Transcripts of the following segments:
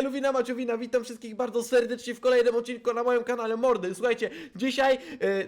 Elwina Maciowina, witam wszystkich bardzo serdecznie w kolejnym odcinku na moim kanale Mordy. Słuchajcie, dzisiaj e,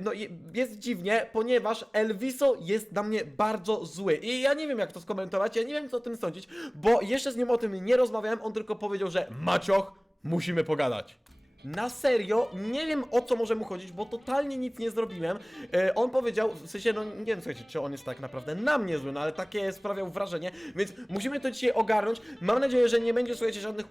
no, je- jest dziwnie, ponieważ Elviso jest na mnie bardzo zły i ja nie wiem jak to skomentować, ja nie wiem co o tym sądzić, bo jeszcze z nim o tym nie rozmawiałem, on tylko powiedział, że Macioch, musimy pogadać. Na serio, nie wiem o co może mu chodzić, bo totalnie nic nie zrobiłem. E, on powiedział, w sensie, no nie wiem, słuchajcie, czy on jest tak naprawdę na mnie zły, no ale takie sprawiał wrażenie, więc musimy to dzisiaj ogarnąć. Mam nadzieję, że nie będzie, słuchajcie, żadnych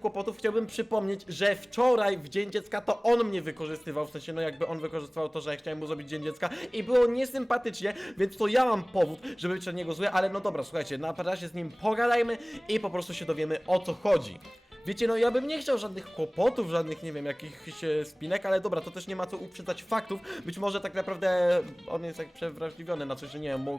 kłopotów. Chciałbym przypomnieć, że wczoraj w Dzień Dziecka to on mnie wykorzystywał, w sensie, no jakby on wykorzystywał to, że ja chciałem mu zrobić Dzień Dziecka i było niesympatycznie, więc to ja mam powód, żeby być na niego zły, ale no dobra, słuchajcie, na razie z nim pogadajmy i po prostu się dowiemy o co chodzi. Wiecie, no ja bym nie chciał żadnych kłopotów, żadnych, nie wiem, jakichś e, spinek, ale dobra, to też nie ma co uprzedzać faktów. Być może tak naprawdę on jest jak przewrażliwiony na coś, że nie wiem, mu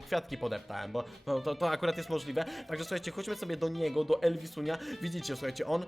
kwiatki podeptałem, bo no, to, to akurat jest możliwe. Także słuchajcie, chodźmy sobie do niego, do Elvisunia. Widzicie, słuchajcie, on,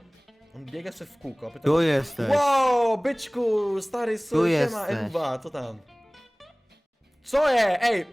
on biega sobie w kółko. Pytam, Tu jesteś. Wow, byczku, stary Tu sól, siema, jesteś. Co tam? Co je? Ej!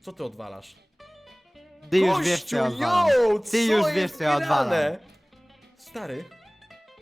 Co ty odwalasz? Ty już wiesz co ja Gościu, odwalam. yo, Ty już wiesz, jest co ja odwalam. Stary,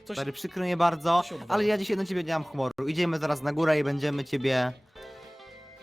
coś... Stary, przykro mnie bardzo, odwala? ale ja dzisiaj na ciebie nie mam humoru. Idziemy zaraz na górę i będziemy ciebie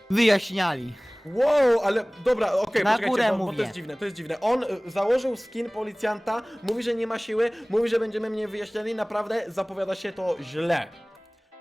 wyjaśniali. Wow, ale dobra, okej, Na poczekajcie, górę bo, bo to mówię. jest dziwne, to jest dziwne. On y, założył skin policjanta, mówi, że nie ma siły, mówi, że będziemy mnie wyjaśniali, naprawdę zapowiada się to źle.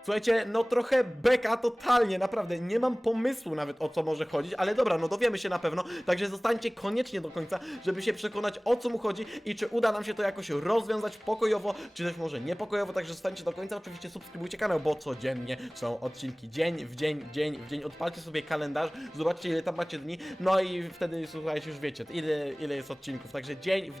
Słuchajcie, no trochę beka totalnie, naprawdę, nie mam pomysłu nawet o co może chodzić, ale dobra, no dowiemy się na pewno, także zostańcie koniecznie do końca, żeby się przekonać o co mu chodzi i czy uda nam się to jakoś rozwiązać pokojowo, czy też może niepokojowo, także zostańcie do końca, oczywiście subskrybujcie kanał, bo codziennie są odcinki, dzień w dzień, dzień w dzień, odpalcie sobie kalendarz, zobaczcie ile tam macie dni, no i wtedy słuchajcie, już wiecie, ile, ile jest odcinków, także dzień w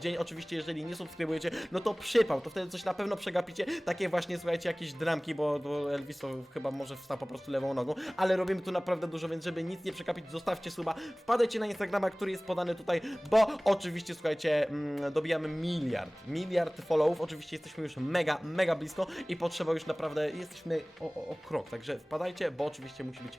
dzień, oczywiście jeżeli nie subskrybujecie, no to przypał, to wtedy coś na pewno przegapicie, takie właśnie, słuchajcie, jakieś dramki, bo, bo Elviso chyba może wstał po prostu lewą nogą, ale robimy tu naprawdę dużo, więc żeby nic nie przekapić, zostawcie suba, wpadajcie na Instagrama, który jest podany tutaj, bo oczywiście, słuchajcie, mm, dobijamy miliard, miliard followów, oczywiście jesteśmy już mega, mega blisko i potrzeba już naprawdę, jesteśmy o, o, o krok, także wpadajcie, bo oczywiście musi być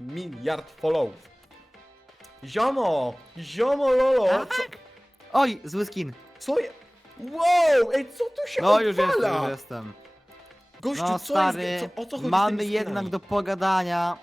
miliard followów. Ziomo! Ziomo Lolo! Co, Oj, zły skin. co je... Wow! Ej, co tu się No już jestem, już jestem. Gościu, No co stary, jest... Co, o co chodzi z mamy tymi jednak skinami? do pogadania.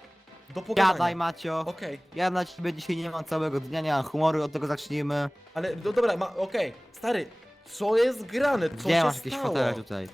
do pogadania. Gadaj Macio. Okej, Ja na ciebie dzisiaj nie mam całego dnia, nie mam humoru, od tego zacznijmy. ale do, dobra, ma, okej. Stary, co jest grane? Co Gdzie się masz jakieś stało? fotele tutaj?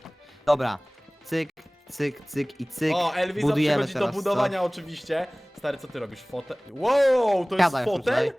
Dobra. Cyk, cyk, cyk i cyk. O, Elvisa Budujemy przychodzi do teraz, budowania oczywiście. Stary, co ty robisz? Fotel? Wow, to jest fotel? tutaj.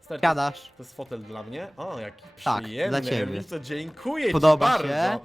Stary, to, Siadasz. to jest fotel dla mnie? O, jaki Tak, przyjemny. dla ciebie. Elviso, dziękuję Podoba ci się?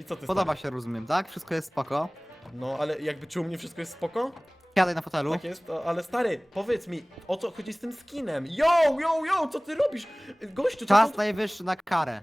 I co ty Podoba stary? się, rozumiem, tak? Wszystko jest spoko. No, ale jakby czy u mnie wszystko jest spoko? Siadaj na fotelu. Tak jest, to, ale stary, powiedz mi, o co chodzi z tym skinem? Yo, yo, yo, co ty robisz? Gościu, co Czas to... najwyższy na karę.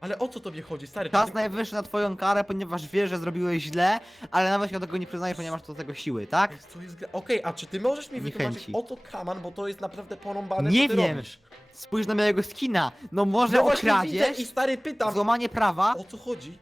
Ale o co tobie chodzi, stary? Czas najwyższy na twoją karę, ponieważ wiesz, że zrobiłeś źle, ale nawet się do tego nie przyznajesz, ponieważ do tego siły, tak? Ej, Co jest gra... Okej, a czy ty możesz mi Nie wytłumaczyć chęci. o co kaman, bo to jest naprawdę porąbane, Nie co ty wiem. robisz? Spójrz na mojego skina. No może No właśnie widzę okradziesz, i stary pytam, złamanie prawa, o co chodzi?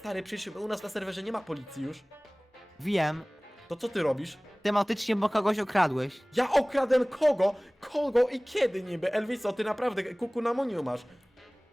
Stary, przecież u nas na serwerze nie ma policji już. wiem, To co ty robisz? tematycznie, bo kogoś okradłeś. Ja okradłem kogo? Kogo i kiedy niby? Elviso, ty naprawdę kuku na muniu masz.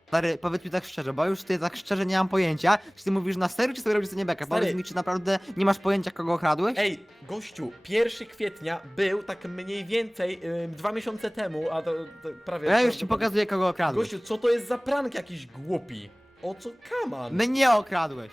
Stary, powiedz mi tak szczerze, bo już ty tak szczerze nie mam pojęcia, czy ty mówisz na serio, czy sobie robisz to nie beka? Stary. Powiedz mi, czy naprawdę nie masz pojęcia, kogo okradłeś? Ej, gościu, 1 kwietnia był tak mniej więcej ym, dwa miesiące temu, a to, to prawie... ja już ci pokazuję, kogo okradłeś. Gościu, co to jest za prank jakiś głupi? O co kaman? Mnie okradłeś.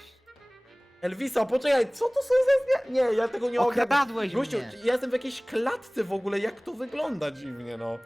Elvisa, poczekaj, co to są za znia... Nie, ja tego nie ogarnę. Okradłeś Gościu, mnie. ja jestem w jakiejś klatce w ogóle, jak to wygląda dziwnie, no.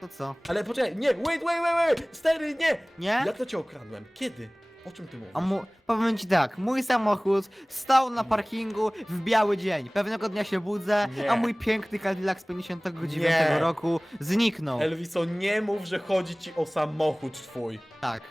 To co? Ale poczekaj, nie, wait, wait, wait, wait, stary, nie! Nie? Jak to cię okradłem? Kiedy? O czym ty mówisz? A mu, powiem ci tak, mój samochód stał na parkingu w biały dzień. Pewnego dnia się budzę, Nie. a mój piękny Cadillac z 59 Nie. roku zniknął. Elviso, nie mów, że chodzi ci o samochód twój. Tak.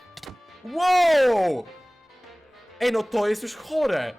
Wow! Ej, no to jest już chore!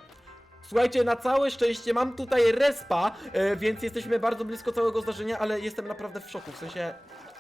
Słuchajcie, na całe szczęście mam tutaj respa, e, więc jesteśmy bardzo blisko całego zdarzenia, ale jestem naprawdę w szoku, w sensie...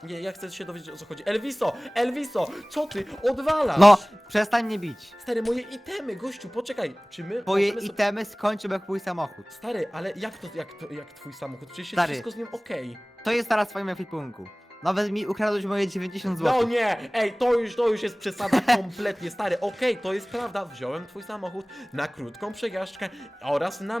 Nie, ja chcę się dowiedzieć o co chodzi. Elviso! Elviso! Co ty? Odwalasz! No, przestań mnie bić. Stary, moje itemy, gościu, poczekaj, czy my Twoje możemy sobie- itemy skończą jak mój samochód. Stary, ale jak to, jak to, jak twój samochód? Przecież jest Stary. wszystko z nim okej. To jest teraz w twoim ekwipunku. Nawet mi ukradłeś moje 90 No zł. nie, ej, to już, to już jest przesada kompletnie, stary, okej, to jest prawda, wziąłem twój samochód na krótką przejażdżkę oraz na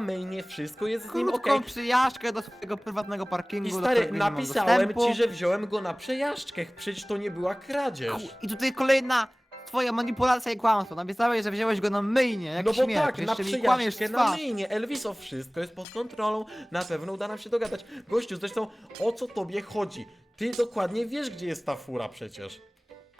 myjnie, wszystko jest z nim okej. Krótką przyjażdżkę do swojego prywatnego parkingu. I do stary, którego nie mam napisałem dostępu. ci, że wziąłem go na przejażdżkę, przecież to nie była kradzież. I tutaj kolejna twoja manipulacja i kłamstwo. Napisałeś, że wziąłeś go na myjnie, jak No bo śmiech. tak, na Jeszcze mi kłamiesz na twarz. myjnie, Elviso, wszystko jest pod kontrolą, na pewno uda nam się dogadać. Gościu, zresztą, o co tobie chodzi? Ty dokładnie wiesz, gdzie jest ta fura przecież.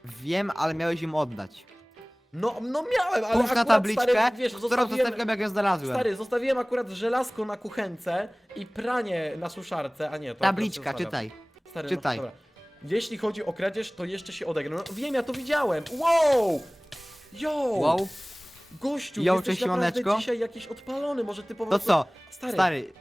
Wiem, ale miałeś im oddać. No, no miałem, ale Puść na akurat, tabliczkę, stary, wiesz, którą zostawiłem... zostawiłem jak ją znalazłem. Stary, zostawiłem akurat żelazko na kuchence i pranie na suszarce, a nie, to Tabliczka, akurat czytaj. Stary, czytaj. No, dobra. Jeśli chodzi o kradzież, to jeszcze się odegnę. No wiem, ja to widziałem. Wow! Yo! Wow, Gościu, Yo, jesteś cześć, naprawdę dzisiaj jakiś odpalony, może ty po to prostu... co? Stary, Stary,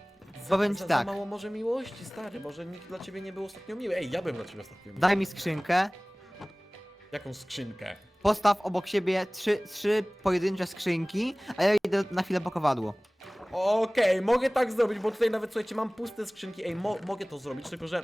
za, powiem ci za, tak. za mało może miłości, stary, może nikt dla ciebie nie był ostatnio miły. Ej, ja byłem dla ciebie ostatnio miły. daj mi skrzynkę. Jaką skrzynkę? Postaw obok siebie trzy, trzy pojedyncze skrzynki, a ja idę na chwilę po kowadło. Okej, mogę tak zrobić, bo tutaj nawet, słuchajcie, mam puste skrzynki. Ej, mo mogę to zrobić, tylko że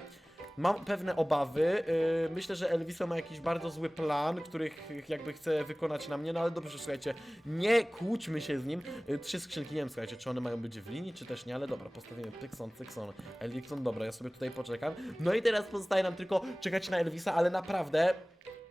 mam pewne obawy. Yy, myślę, że Elviso ma jakiś bardzo zły plan, który ch jakby chce wykonać na mnie, no ale dobrze, słuchajcie, nie kłóćmy się z nim. Yy, trzy skrzynki, nie wiem, słuchajcie, czy one mają być w linii, czy też nie, ale dobra, postawimy Tykson, Tykson, Elvikson, dobra, ja sobie tutaj poczekam. No i teraz pozostaje nam tylko czekać na Elvisa, ale naprawdę...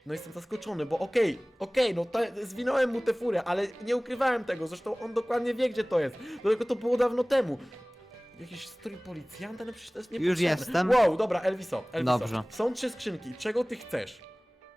No jestem zaskoczony, bo okej, okej, no ta, zwinąłem mu tę furę, ale nie ukrywałem tego, zresztą on dokładnie wie, gdzie to jest. Tylko to było dawno temu. Jakiś strój policjanta, no przecież to jest Już niepotrzebne. jestem. Wow, dobra, Elviso, Elviso. Dobrze. Są trzy skrzynki, czego ty chcesz?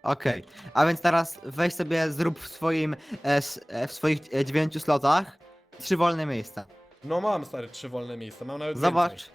Okej, a więc teraz weź sobie, zrób w swoim, e, s- e, w swoich e, dziewięciu slotach trzy wolne miejsca. No mam, stary, trzy wolne miejsca, mam nawet Zobacz,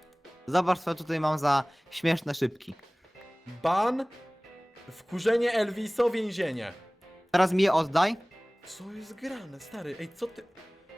zobacz co tutaj mam za śmieszne szybki. Ban, wkurzenie Elviso, więzienie. Teraz mi je oddaj Co jest grane, stary? Ej, co ty...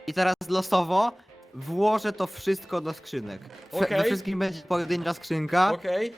i teraz losowo włożę to wszystko do skrzynek. F- Okej. We wszystkim będzie pojedyncza skrzynka Okej?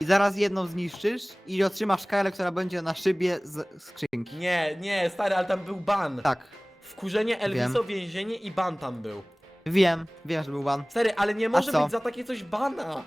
i zaraz jedną zniszczysz i otrzymasz karę, która będzie na szybie z skrzynki. Nie, nie, stary, ale tam był ban. Tak, Wkurzenie Elviso, więzienie i ban tam był. wiem, wiem, że był ban. Stary, ale nie może co? być za takie coś bana.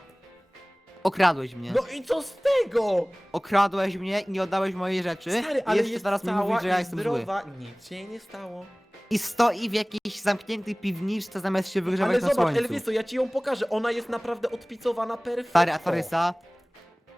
Okradłeś mnie. No i co z tego? Okradłeś mnie i nie oddałeś mojej rzeczy. Stary, I ale jeszcze jest teraz mi cała mówisz, że ja i jestem zły. zdrowa, nic się nie stało. I stoi w jakiejś zamkniętej piwniczce zamiast się wygrzewać Ale na zobacz, słońcu. Elviso, ja ci ją pokażę, ona jest naprawdę odpicowana perfekto. Stary, a Tarysa,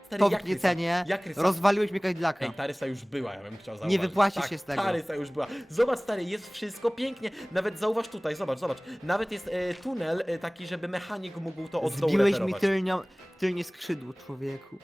Stary, po jak rysa? Jak rysa? rozwaliłeś mi Cadillaca. Ej, Tarysa już była, ja bym chciał zauważyć. wypłacisz tak, się z tego. Tarysa już była. Zobacz, stary, jest wszystko pięknie. Nawet zauważ tutaj, zobacz, zobacz. Nawet jest e, tunel e, taki, żeby mechanik mógł to od dołu Zbiłeś mi reperować. tylnią, tylnie skrzydło, człowieku.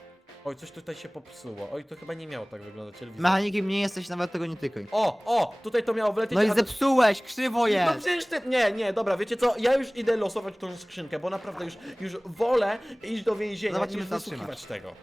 Oj, coś tutaj się popsuło. Oj, to chyba nie miało tak wyglądać, Elviso. Mechanikiem nie jesteś, nawet tego nie tykaj. O, o, tutaj to miało wlecieć. No i a zepsułeś, krzywo No jest! przecież ty... Nie, nie, dobra, wiecie co? Ja już idę losować tą skrzynkę, bo naprawdę już, już wolę iść do więzienia Zobaczymy, niż co wysłuchiwać tego.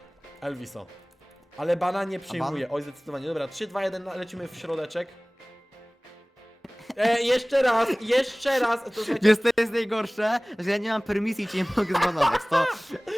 Elviso. Ale bana nie przyjmuje. Oj, zdecydowanie. Dobra, 3, 2, 1, lecimy w środeczek. E, jeszcze raz, jeszcze raz. To słuchajcie, Wiesz, to jest najgorsze, że ja nie mam permisji i cię nie mogę zbanować, to...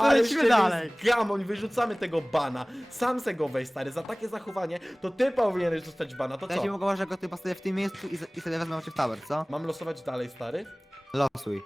ale lecimy dalej. jest Gamoń, wyrzucamy tego bana. Sam se go weź, stary. Za takie zachowanie, to ty powinieneś dostać bana. To Ja ci co? mogę że go ty postawię w tym miejscu i, z- i sobie wezmę cię w tower, co? Mam losować dalej, stary? Losuj.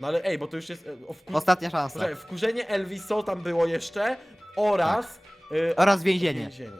No ale ej, bo to już jest... e, O, wkur... Ostatnia szansa. Poczekaj, wkurzenie Elviso tam było jeszcze oraz... y, Oraz więzienie. więzienie.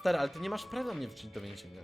Stary, ale ty nie masz prawa mnie wrzucić do więzienia.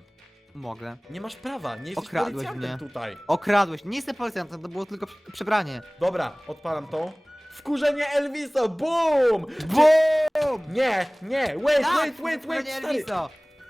Mogę. Nie masz prawa, nie jesteś Okradłeś policjantem mnie. tutaj. Okradłeś. Nie jestem policjantem, to było tylko prze- przebranie. Dobra, odpalam to. Wkurzenie Elviso, boom! BOOM! Nie, nie, wait, Tak, wait, wait, wait, wkurzenie stary. Elvisa!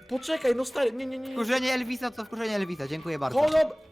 Poczekaj, no stary, nie, nie, nie. nie. Wkurzenie Elvisa to wkurzenie Elvisa, dziękuję bardzo. Kolob...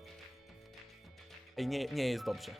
Ej, nie, nie jest dobrze.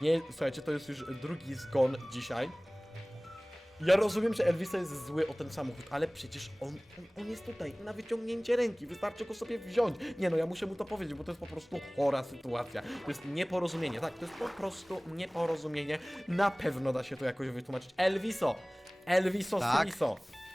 Nie, słuchajcie, to jest już drugi zgon dzisiaj. Ja rozumiem, że Elvisa jest zły o ten samochód, ale przecież on, on, on jest tutaj na wyciągnięcie ręki, wystarczy go sobie wziąć. Nie no, ja muszę mu to powiedzieć, bo to jest po prostu chora sytuacja. To jest nieporozumienie, tak, to jest po prostu nieporozumienie. Na pewno da się to jakoś wytłumaczyć. Elviso, Elviso, Tak.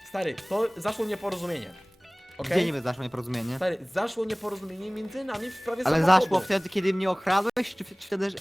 Stary, to zaszło nieporozumienie. Okej? Gdzie niby zaszło nieporozumienie? Stary, zaszło nieporozumienie między nami w sprawie Ale samochodu. zaszło wtedy, kiedy mnie okradłeś, czy, czy wtedy, że-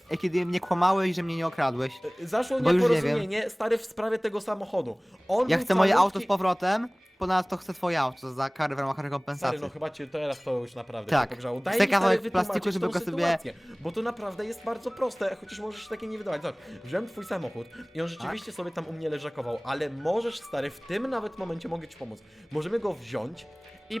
e, kiedy mnie kłamałeś, że mnie nie okradłeś? E, Zaszło Bo już nie nieporozumienie, stary, w sprawie tego samochodu. On Ja był chcę moje auto z powrotem ponadto chcę twoje auto za karę w ramach Stary, rekompensaty. no chyba cię teraz to już naprawdę Tak. pogrzało. Daj Chcę mi stary wytłumaczyć plastiku, żeby tą go sobie- sytuację, Bo to naprawdę jest bardzo proste, chociaż możesz się takie nie wydawać. Zobacz, wziąłem twój samochód i on rzeczywiście Tak. sobie tam u mnie leżakował, ale możesz, stary, w tym nawet momencie mogę ci pomóc. Możemy go wziąć i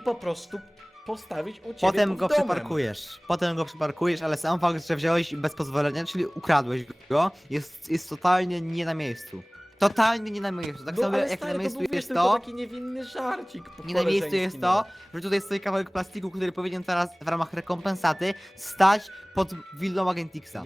po prostu postawić u ciebie Potem pod go domem. przyparkujesz. Potem go przyparkujesz, ale sam fakt, że wziąłeś bez pozwolenia, czyli ukradłeś go, jest, jest totalnie nie na miejscu. Totalnie nie na miejscu. Tak no, samo jak stary, na miejscu wiesz, jest tylko to, taki niewinny żarcik nie na miejscu jest koleżeński, to, no. że tutaj stoi kawałek plastiku, który powinien teraz w ramach rekompensaty stać pod willą Agentixa.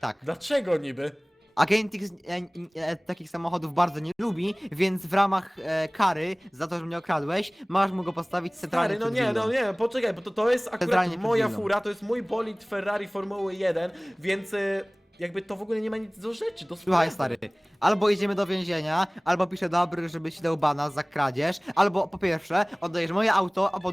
Tak. Dlaczego niby? Agentix e, e, takich samochodów bardzo nie lubi, więc w ramach e, kary za to, że mnie okradłeś, masz mu go postawić centralnie Stary, no przed nie, willą. no nie, poczekaj, bo to, to jest akurat Centralnie przed moja willą. fura, to jest mój bolid Ferrari Formuły 1, więc y, jakby to w ogóle nie ma nic do rzeczy, do Słuchaj stary, albo idziemy do więzienia, albo piszę dobry, żeby ci dał bana za kradzież, albo po pierwsze oddajesz moje auto, a po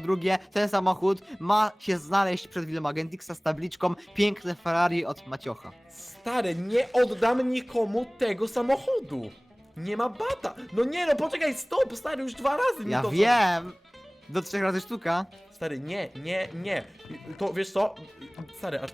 drugie ten samochód ma się znaleźć przed willą Agentixa z tabliczką piękne Ferrari od Maciocha. Stary, nie oddam nikomu tego samochodu. Nie ma bata. No nie, no poczekaj, stop, stary, już dwa razy mi Ja to wiem! Do trzech razy sztuka. Stary, nie, nie, nie. To wiesz co? Stary, a,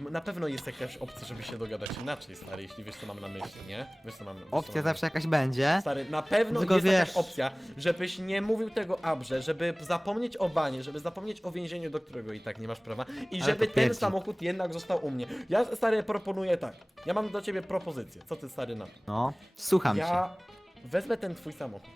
na pewno jest jakaś opcja, żeby się dogadać inaczej, stary, jeśli wiesz co mam na myśli, nie? Wiesz co mam wiesz, co Opcja mam na zawsze jakaś będzie. Stary, na pewno Tylko jest wiesz- jakaś opcja, żebyś nie mówił tego Abrze, żeby zapomnieć o banie, żeby zapomnieć o więzieniu, do którego i tak nie masz prawa i Ale żeby to ten pierdzi. samochód jednak został u mnie. Ja, stary, proponuję tak. Ja mam do ciebie propozycję. Co ty, stary, na to? No, słucham cię. Ja wezmę ten twój samochód.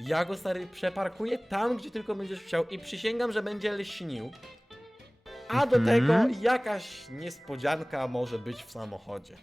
Ja go, stary, przeparkuję tam, gdzie tylko będziesz chciał i przysięgam, że będzie lśnił. A do Mhm. tego jakaś niespodzianka może być w samochodzie.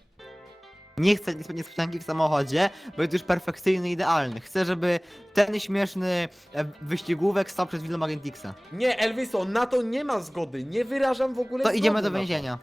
Nie chcę niespodzianki w samochodzie, bo jest już perfekcyjny, idealny. Chcę, żeby ten śmieszny e, wyścigówek stał przed willą Agentixa. Nie, Elviso, na to nie ma zgody. Nie wyrażam w ogóle To zgody idziemy na do to. więzienia.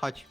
Chodź.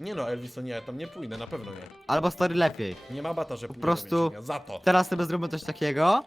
Nie no, Elviso, nie, tam nie pójdę, na pewno nie. Albo story lepiej. Nie ma bata, że pójdę prostu- do więzienia. Za to. Teraz sobie zróbmy coś takiego.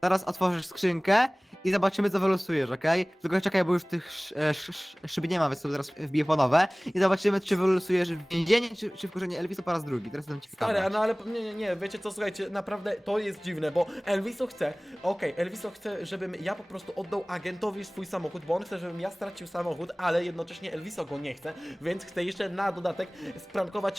Teraz otworzysz skrzynkę i zobaczymy co wylosujesz, okej? Tylko czekaj, bo już tych sz, e, sz, sz, szyb nie ma, więc sobie zaraz wbiję po nowe. I zobaczymy, czy wylosujesz więzienie, czy, czy wkurzenie Elviso po raz drugi. Teraz jestem ciekawy. Stary, a no ale nie, nie, nie, wiecie co, słuchajcie, naprawdę to jest dziwne, bo Elviso chce, okej, Elviso chce, żebym ja po prostu oddał agentowi swój samochód, bo on chce, żebym ja stracił samochód, ale jednocześnie Elviso go nie chce, więc chce jeszcze na dodatek sprankować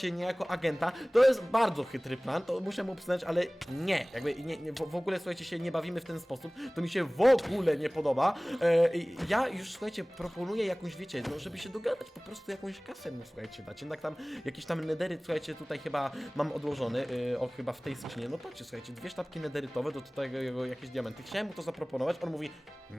się niejako agenta. To jest bardzo chytry plan, to muszę mu przyznać, ale nie, jakby nie, nie, w w ogóle, słuchajcie, się nie bawimy w ten sposób, to mi się w ogóle nie podoba. E, ja już, słuchajcie, proponuję jakąś, wiecie, no żeby się dogadać, po prostu jakąś kasę mu, słuchajcie, dać, jednak tam jakieś tam nedery, słuchajcie, tutaj chyba mam odłożony, y, o chyba w tej skrzynie, no patrzcie, słuchajcie, dwie sztabki nederytowe, do tego jakieś diamenty. Chciałem mu to zaproponować, on mówi,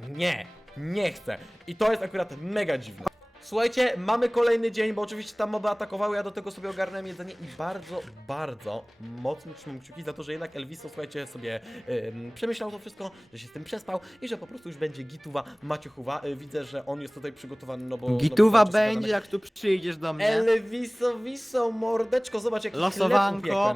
nie, nie chcę. I to jest akurat mega dziwne. Słuchajcie, mamy kolejny dzień, bo oczywiście tam moby atakowały, ja do tego sobie ogarnąłem jedzenie i bardzo, bardzo mocno trzymam kciuki za to, że jednak Elviso, słuchajcie, sobie ym, przemyślał to wszystko, że się z tym przespał i że po prostu już będzie gituwa, maciuchuwa. Y, widzę, że on jest tutaj przygotowany, no bo... no bo Gituwa czas będzie, jak tu przyjdziesz do mnie. Elviso, wiso, mordeczko, zobacz jaki Losowanko.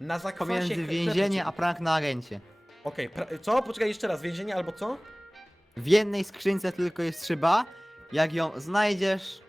Na zakwasie Pomiędzy więzienie a prank na agencie. Okej, pra- co? Poczekaj jeszcze raz, więzienie albo co? W jednej skrzynce tylko jest szyba. Jak ją znajdziesz,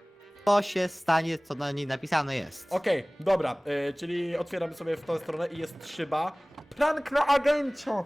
to się stanie, co na niej napisane jest. Okej, dobra, y, czyli otwieram sobie w tę stronę i jest szyba. Prank na agencio!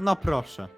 No proszę.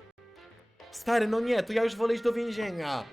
Stary, no nie, to ja już wolę iść do więzienia.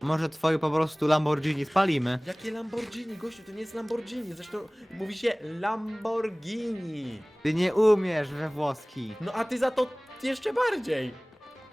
Może twoje po prostu Lamborghini spalimy. Jakie Lamborghini, gościu, to nie jest Lamborghini, zresztą mówi się Lamborghini. Ty nie umiesz we włoski. No a ty za to jeszcze bardziej.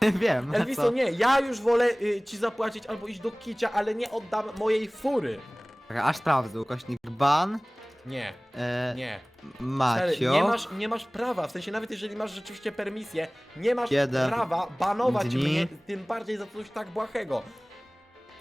Wiem, Elviso, co? nie, ja już wolę y, ci zapłacić albo iść do kicia, ale nie oddam mojej fury. Czekaj, Aż sprawdzę, ukośnik ban, Nie, e, nie. Stary, Macio, nie masz, nie masz prawa, w sensie nawet jeżeli masz rzeczywiście permisję, nie masz Jeden prawa banować dni. mnie, tym bardziej za coś tak błahego.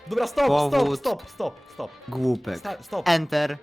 Dobra, stop, stop, Powód. stop, stop, stop, głupek. Sta stop. Enter.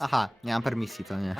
Aha, nie mam permisji, to nie.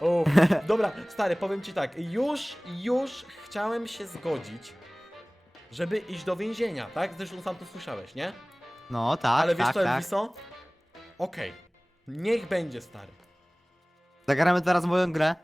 Uff. Dobra, stary, powiem ci tak, już, już chciałem się zgodzić, żeby iść do więzienia, tak? Zresztą sam to słyszałeś, nie? No tak, Ale wiesz tak, co, tak. Elviso? Okej, niech będzie, stary. Zagramy teraz moją grę.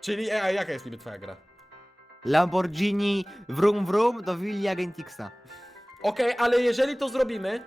Czyli, e, a jaka jest niby twoja gra? Lamborghini wrum wrum do willi Agentixa. Okej, ale jeżeli to zrobimy,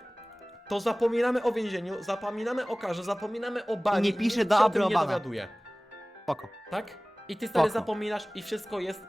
to zapominamy o więzieniu, zapominamy o karze, zapominamy o bani. I nie pisze nikt do się o tym nie dowiaduje. Spoko. Tak? I ty stary Spoko. zapominasz i wszystko jest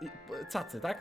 cacy, tak?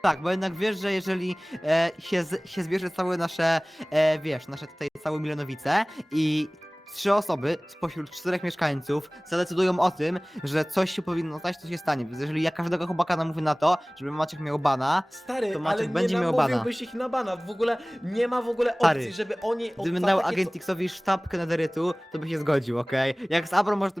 Tak, bo jednak wiesz, że jeżeli e, się, z, się zbierze całe nasze, e, wiesz, nasze tutaj całe Milionowice i trzy osoby spośród czterech mieszkańców zadecydują o tym, że coś się powinno stać, to się stanie. Więc jeżeli ja każdego chłopaka namówię na to, żeby Maciek miał bana, Stary, To Maciek ale nie będzie miał bana. namówiłbyś ich na bana. W ogóle nie ma w ogóle opcji, Stary, żeby oni... gdybym dał takie co- Agentixowi sztabkę nederytu, to by się zgodził, okej? Jak z Abro może to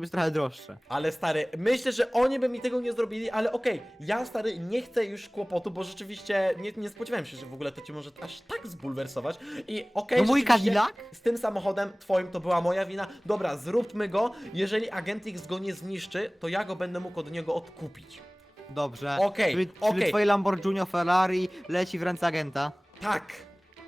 być trochę droższe. Ale stary, myślę, że oni by mi tego nie zrobili, ale okej, ja stary nie chcę już kłopotu, bo rzeczywiście nie, nie spodziewałem się, że w ogóle to cię może aż tak zbulwersować. I okej, No mój rzeczywiście Cadillac? Z tym samochodem twoim to była moja wina. Dobra, zróbmy go. Jeżeli Agentix go nie zniszczy, to ja go będę mógł od niego odkupić. Dobrze. Okej, czyli, czyli okej. twoje Lamborghini Ferrari leci w ręce agenta. Tak,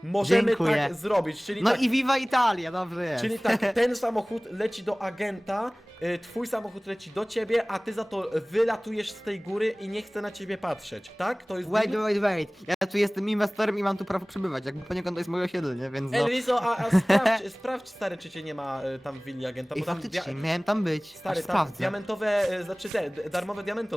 możemy Dziękuję. tak zrobić, czyli No tak, i Viva Italia, dobrze jest. Czyli tak, ten samochód leci do agenta, y, twój samochód leci do ciebie, a ty za to wylatujesz z tej góry i nie chce na ciebie patrzeć, tak? To jest Wait, deal? wait, wait. Ja tu jestem inwestorem i mam tu prawo przebywać. Jakby poniekąd to jest moje osiedle, nie? Więc no. Elviso, a, a sprawdź, sprawdź stary, czy cię nie ma y, tam w willi agenta, I bo tam faktycznie, dia- miałem tam być. Stary, Aż tam sprawdzę. diamentowe, y, znaczy te, d- darmowe diamenty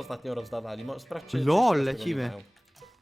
ostatnio rozdawali, Mo- sprawdź czy... czy Lol, teraz tego lecimy. mają.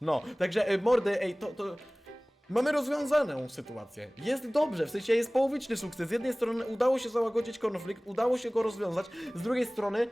No, także y, mordy, ej, to... to... Mamy rozwiązaną sytuację. Jest dobrze, w sensie jest połowiczny sukces. Z jednej strony udało się załagodzić konflikt, udało się go rozwiązać, z drugiej strony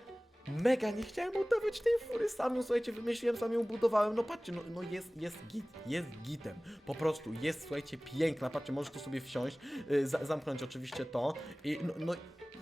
mega nie chciałem oddawać tej fury sam ją, słuchajcie, wymyśliłem, sam ją budowałem. No patrzcie, no, no jest, jest git, jest gitem. Po prostu jest, słuchajcie, piękna. Patrzcie, możesz tu sobie wsiąść, y, za, zamknąć oczywiście to i no, no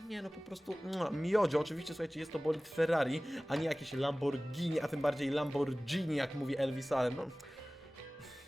nie no po prostu mua, miodzio, oczywiście słuchajcie jest to bolid Ferrari, a nie jakieś Lamborghini, a tym bardziej Lamborghini jak mówi Elvis, ale no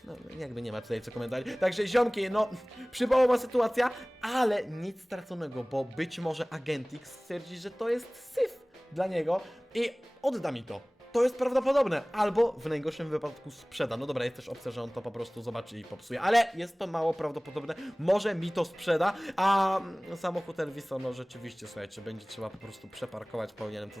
no, jakby nie ma tutaj co komentować. Także ziomki, no, przypałowa sytuacja, ale nic straconego, bo być może Agentix stwierdzi, że to jest syf dla niego i odda mi to. To jest prawdopodobne, albo w najgorszym wypadku sprzeda. No dobra, jest też opcja, że on to po prostu zobaczy i popsuje, ale jest to mało prawdopodobne. Może mi to sprzeda, a mm, samochód Elvisa, no rzeczywiście, słuchajcie, będzie trzeba po prostu przeparkować. Powinienem to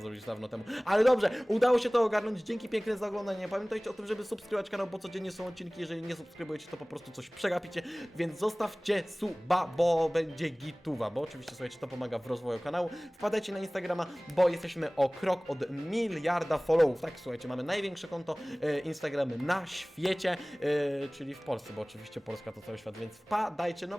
zrobić dawno temu. Ale dobrze, udało się to ogarnąć. Dzięki piękne za oglądanie. Pamiętajcie o tym, żeby subskrybować kanał, bo codziennie są odcinki. Jeżeli nie subskrybujecie, to po prostu coś przegapicie, więc zostawcie suba, bo będzie gituwa. Bo oczywiście, słuchajcie, to pomaga w rozwoju kanału. Wpadajcie na Instagrama, bo jesteśmy o krok od miliarda followów. Tak, słuchajcie, mamy największe konto e, Instagramy na świecie, e, czyli w Polsce, bo oczywiście Polska to cały świat, więc wpadajcie, no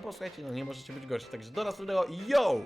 bo słuchajcie, no nie możecie być gorsi. Także do następnego, yo!